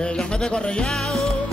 Ella me dejó rayado.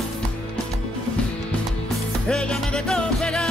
Ella me dejó pegado.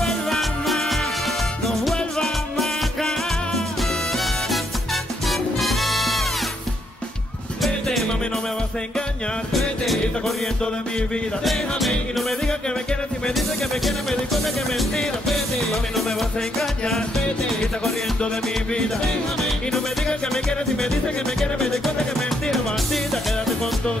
No me vas a engañar. Vete, y está corriendo de mi vida. Déjame y no me digas que me quieres. Si me dices que me quieres, me di cuenta que es mentira. Vete, mami, no me vas a engañar. Vete, está corriendo de mi vida. Déjame y no me digas que me quieres. Si me dices que me quieres, me di cuenta que es mentira. Maldita, quédate con todo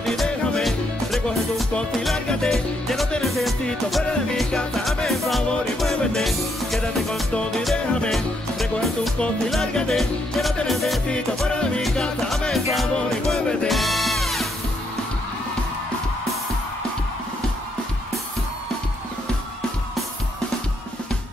fuera de mi casa. Hazme el favor y muévete. Quédate con todo y déjame. Recoge tus cosas y lárgate. Ya no te necesito fuera de mi casa. Hazme el favor y muévete.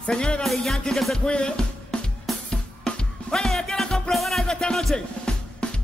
Señores Daddy Yankee, que se cuide. Oye, yo quiero comprobar algo esta noche.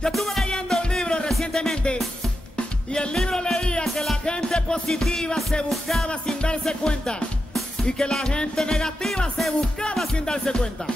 Yo estuve leyendo un libro recientemente y el libro leía que la gente positiva se buscaba sin darse cuenta y que la gente negativa se buscaba sin darse cuenta.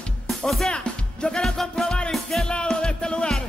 O sea, yo quiero comprobar en qué lado de este lugar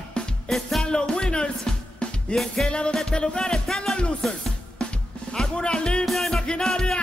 están los winners y en qué lado de este lugar están los losers. Hago una línea imaginaria,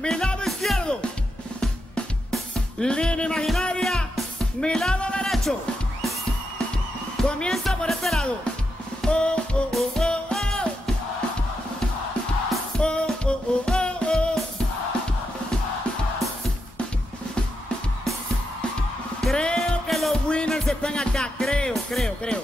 mi lado izquierdo. Línea imaginaria, mi lado derecho. Comienza por este lado. Oh, los winners están acá. Creo, creo,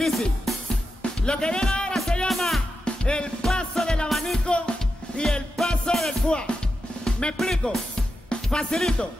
difícil. Lo que viene ahora se llama el paso del abanico y el paso del fuá. Me explico. Facilito.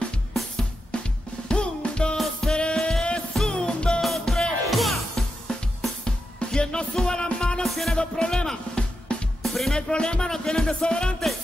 Un, dos, tres, un, dos, tres, fuá. Quien no suba las manos tiene dos problemas. Primer problema, no tienen desodorante.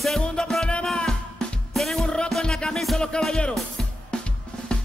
Segundo problema, tienen un roto en la camisa los caballeros.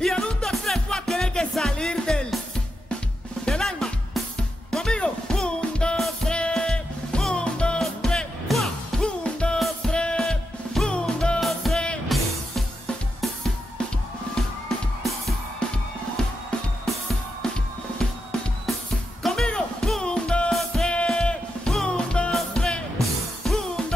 Y el 1, 2, 3, 4 tienen que salir del, del alma.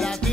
that I